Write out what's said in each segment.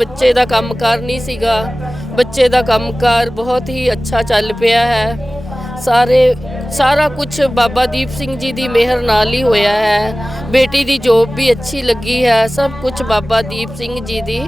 ਬੱਚੇ ਦਾ ਕੰਮਕਾਰ ਨਹੀਂ ਸੀਗਾ। ਬੱਚੇ ਦਾ ਕੰਮਕਾਰ ਬਹੁਤ ਹੀ ਅੱਛਾ ਚੱਲ ਪਿਆ ਹੈ। ਸਾਰੇ ਸਾਰਾ ਕੁਝ ਬਾਬਾ ਦੀਪ ਸਿੰਘ ਜੀ ਦੀ ਮਿਹਰ ਨਾਲ ਹੀ ਹੋਇਆ ਹੈ। ਬੇਟੀ ਦੀ ਜੋਬ ਵੀ ਅੱਛੀ ਲੱਗੀ ਹੈ। ਸਭ ਕੁਝ ਬਾਬਾ ਦੀਪ ਸਿੰਘ ਜੀ ਦੀ।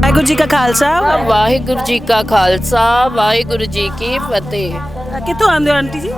ਵਾਹਿਗੁਰੂ ਜੀ ਕਾ ਖਾਲਸਾ। ਵਾਹਿਗੁਰੂ ਜੀ ਕਾ ਖਾਲਸਾ। ਵਾਹਿਗੁਰੂ ਜੀ ਕੀ ਫਤਿਹ। ਕਿੱਥੋਂ ਆਉਂਦੇ ਹੋ ਆਂਟੀ ਜੀ?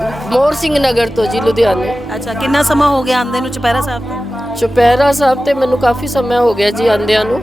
ਮੋਰ ਸਿੰਘ ਨਗਰ ਤੋਂ ਜੀ ਲੁਧਿਆਣੇ। ਅੱਛਾ ਕਿੰਨਾ ਸਮਾਂ ਹੋ ਗਿਆ ਆਂਦੇ ਨੂੰ ਚੁਪਹਿਰਾ ਸਾਹਿਬ ਤੇ? ਚੁਪਹਿਰਾ ਸਾਹਿਬ ਤੇ ਮੈਨੂੰ ਕਾਫੀ ਸਮਾਂ ਹੋ ਗਿਆ ਜੀ ਆਂਦਿਆਂ ਨੂੰ।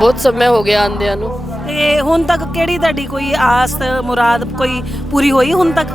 ਬਹੁਤ ਸਮਾਂ ਹੋ ਗਿਆ ਆਂਦਿਆਂ ਨੂੰ। ਤੇ ਹੁਣ ਤੱਕ ਕਿਹੜੀ ਤੁਹਾਡੀ ਕੋਈ ਆਸ ਮੁਰਾਦ ਕੋਈ ਪੂਰੀ ਹੋਈ ਹੁਣ ਤੱਕ?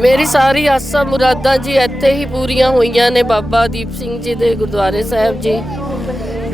ਮੇਰੀ ਸਾਰੀ ਆਸਾਂ ਮੁਰਾਦਾਂ ਜੀ ਇੱਥੇ ਹੀ ਪੂਰੀਆਂ ਹੋਈਆਂ ਨੇ ਬਾਬਾ ਦੀਪ ਸਿੰਘ ਜੀ ਦੇ ਗੁਰਦੁਆਰੇ ਸਾਹਿਬ ਜੀ।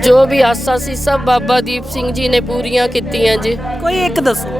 ਜੋ ਵੀ ਆਸਾਂ ਸੀ ਸਭ ਬਾਬਾ ਦੀਪ ਸਿੰਘ ਜੀ ਨੇ ਪੂਰੀਆਂ ਕੀਤੀਆਂ ਜੀ। ਕੋਈ ਇੱਕ ਦੱਸੋ।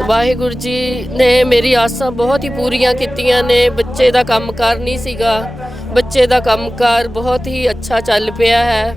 ਵਾਹਿਗੁਰੂ ਜੀ ਨੇ ਮੇਰੀ ਆਸਾਂ ਬਹੁਤ ਹੀ ਪੂਰੀਆਂ ਕੀਤੀਆਂ ਨੇ। ਬੱਚੇ ਦਾ ਕੰਮਕਾਰ ਨਹੀਂ ਸੀਗਾ। ਬੱਚੇ ਦਾ ਕੰਮਕਾਰ ਬਹੁਤ ਹੀ ਅੱਛਾ ਚੱਲ ਪਿਆ ਹੈ।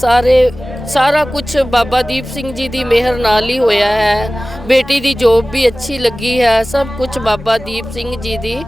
ਸਾਰੇ, ਸਾਰਾ ਕੁਝ ਬਾਬਾ ਦੀਪ ਸਿੰਘ ਜੀ ਦੀ ਮਿਹਰ ਨਾਲ ਹੀ ਹੋਇਆ ਹੈ। ਬੇਟੀ ਦੀ ਜੋਬ ਵੀ ਅੱਛੀ ਲੱਗੀ ਹੈ। ਸਭ ਕੁਝ ਬਾਬਾ ਦੀਪ ਸਿੰਘ ਜੀ ਦੀ।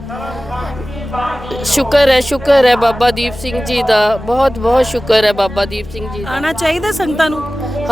ਸ਼ੁਕਰ ਹੈ ਸ਼ੁਕਰ ਹੈ ਬਾਬਾ ਦੀਪ ਸਿੰਘ ਜੀ ਦਾ। ਬਹੁਤ ਬਹੁਤ ਸ਼ੁਕਰ ਹੈ ਬਾਬਾ ਦੀਪ ਸਿੰਘ ਜੀ ਦਾ। ਆਣਾ ਚਾਹੀਦਾ ਸੰਗਤਾਂ ਨੂੰ?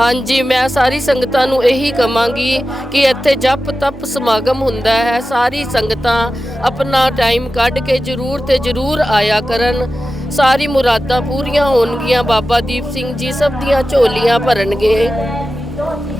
ਹਾਂਜੀ ਮੈਂ ਸਾਰੀ ਸੰਗਤਾਂ ਨੂੰ ਇਹੀ ਕਵਾਂਗੀ ਕਿ ਇੱਥੇ ਜਪ ਤਪ ਸਮਾਗਮ ਹੁੰਦਾ ਹੈ। ਸਾਰੀ ਸੰਗਤਾਂ ਆਪਣਾ ਟਾਈਮ ਕੱਢ ਕੇ ਜਰੂਰ ਤੇ ਜਰੂਰ ਆਇਆ ਕਰਨ। ਸਾਰੀ ਮੁਰਾਦਾਂ ਪੂਰੀਆਂ ਹੋਣਗੀਆਂ। ਬਾਬਾ ਦੀਪ ਸਿੰਘ ਜੀ ਸਭ ਦੀਆਂ ਝੋਲੀਆਂ ਭਰਨਗੇ।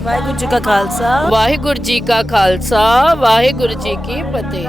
ਵਾਹਿਗੁਰੂ ਜੀ ਕਾ ਖਾਲਸਾ। ਵਾਹਿਗੁਰੂ ਜੀ ਕਾ ਖਾਲਸਾ। ਵਾਹਿਗੁਰੂ ਜੀ ਕੀ ਫਤਿਹ।